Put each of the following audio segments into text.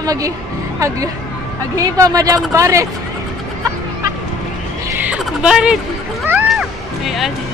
madam, agi, ag, aghiba, madam, barit. barit. Ay, asi.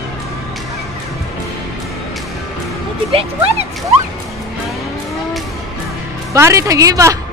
Which one? It's one. Barit, hagiba.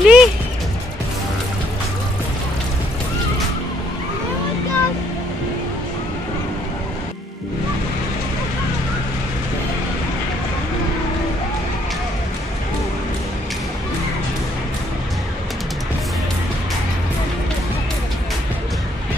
Really?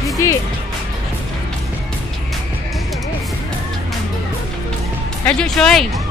Didi. Tajuk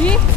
咦。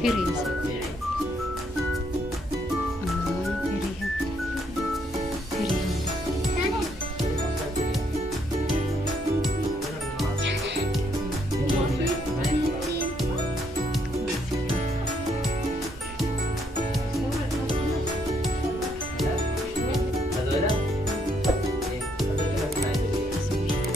Here.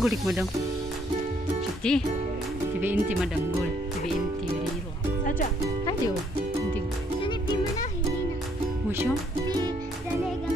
gulik madam? Cuti. Tiba inti madam gul. Tiba inti riro aja aja, inti. Sana pi mana hina musho pi dalaga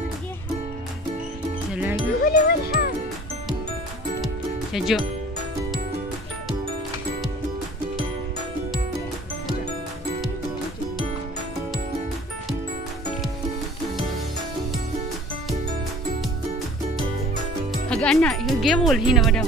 ga ana ga gebol hina madam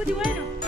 Woody Bueno.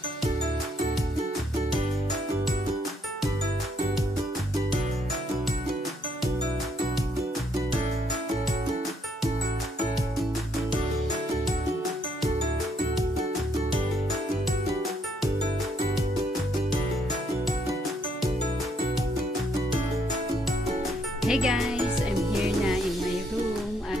Hey guys, I'm here na in my room. At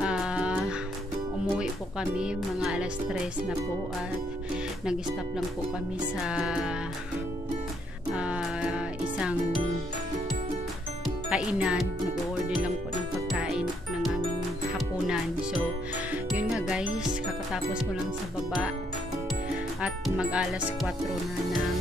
ah, umuwi po kami mga alas 3 na po at nag-stop lang po kami sa ah, isang kainan. Nag-order lang po ng pagkain ng aming hapunan. So, yun nga guys, kakatapos ko lang sa baba at mag-alas 4 na ng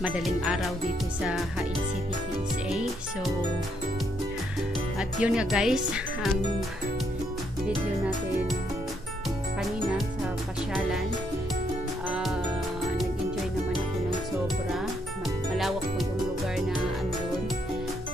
madaling araw dito sa Hain City. So, at yun nga guys, ang video natin kanina sa pasyalan. ah, nag-enjoy naman ako ng sobra. Ma- Malawak po yung lugar na andun.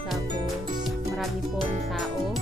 Tapos, marami pong tao.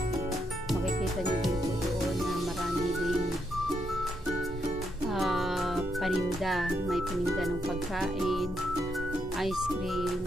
Makikita niyo din po doon na marami ding ah, paninda. May paninda ng pagkain, ice cream,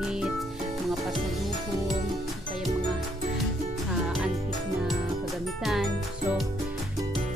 damit, mga pasalubong, kaya mga ah, antique na kagamitan. So,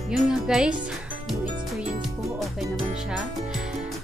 yun nga guys, yung experience ko, okay naman siya.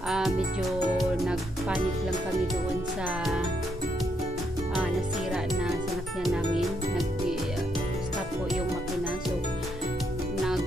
Ah, medyo nagpanik lang kami doon sa ah, nasira na sinakyan namin. Nag-stop po yung makina. So, nag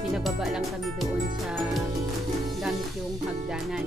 pinababa lang kami doon sa gamit yung hagdanan.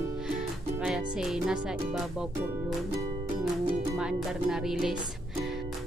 Kaya say nasa ibabaw po yun yung maandar na release.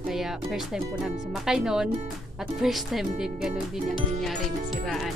Kaya first time po namin sumakay noon at first time din ganun din ang nangyari nasiraan.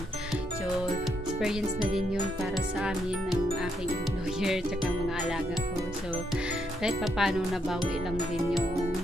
So experience na din yun para sa amin ng aking employer at mga alaga ko. So kahit papano nabawi lang din yung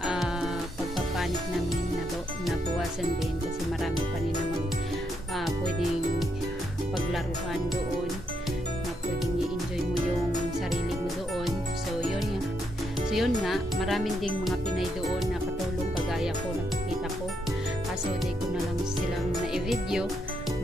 ah, pagpapanik namin nabaw- nabawasan din kasi marami pa rin namang ah, pwedeng paglaruan doon So, yun nga. Maraming ding mga Pinay doon na katulong kagaya ko, nakikita ko. Kaso, di ko na lang silang na-video.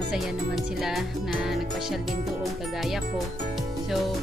Masaya naman sila na nagpasyal din doon kagaya ko. So,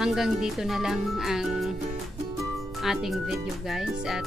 hanggang dito na lang ang ating video guys at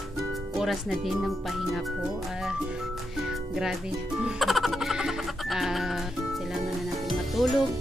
oras na din ng pahinga ko ah grabe Ah, kailangan na natin matulog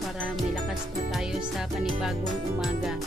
para may lakas na tayo sa panibagong umaga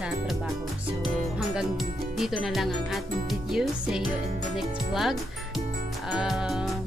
sa trabaho. So, hanggang dito na lang ang ating video. See you in the next vlog. Um,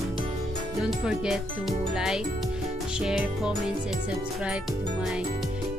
don't forget to like, share, comments, and subscribe to my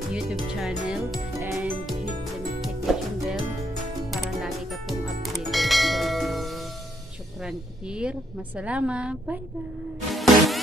YouTube channel and hit the notification bell para lagi ka pong updated. So, syukran kathir. Masalama. Bye-bye.